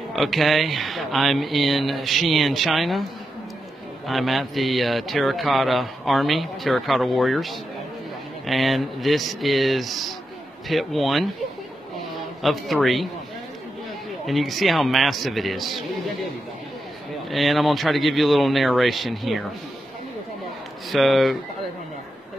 Okay, I'm in Xi'an, China. I'm at the uh, Terracotta Army, Terracotta Warriors, and this is pit one of three. And you can see how massive it is. And I'm going to try to give you a little narration here. So,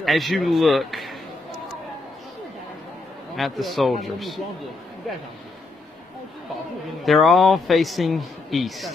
as you look at the soldiers, they're all facing east.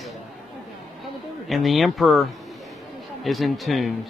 And the emperor is entombed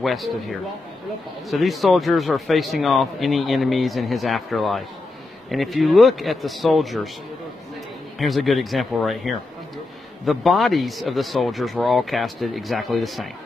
west of here. So these soldiers are facing off any enemies in his afterlife. And if you look at the soldiers, here's a good example right here. The bodies of the soldiers were all casted exactly the same,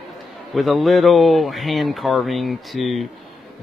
with a little hand carving to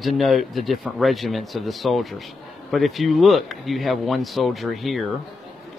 denote the different regiments of the soldiers. But if you look, you have one soldier here.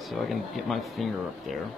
So I can get my finger up there.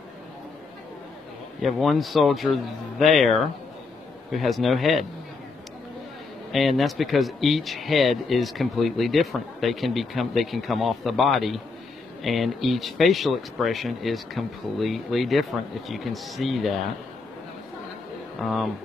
You have one soldier there who has no head. And that's because each head is completely different. They can become they can come off the body and each facial expression is completely different if you can see that. Um,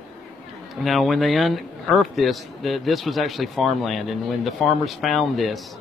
now, when they unearthed this, the, this was actually farmland, and when the farmers found this,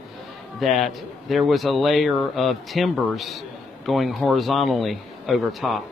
that there was a layer of timbers going horizontally over top.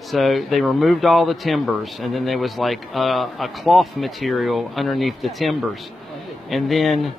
So they removed all the timbers, and then there was like a, a cloth material underneath the timbers. And then,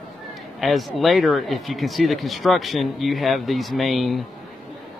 as later, if you can see the construction, you have these main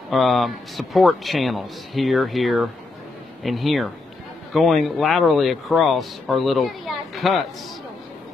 um, support channels here, here, and here. Going laterally across are little cuts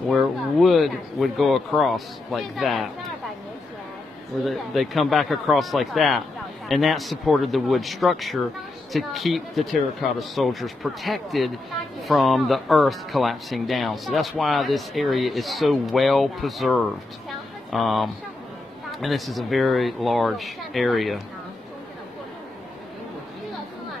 where wood would go across like that. Where they, they come back across like that. And that supported the wood structure to keep the terracotta soldiers protected from the earth collapsing down. So that's why this area is so well preserved. Um, and this is a very large area.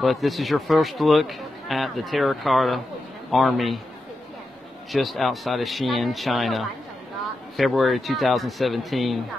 But this is your first look at the terracotta army just outside of Xi'an, China, February 2017.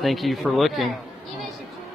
Thank you for looking.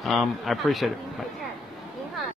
Um, I appreciate it. Bye.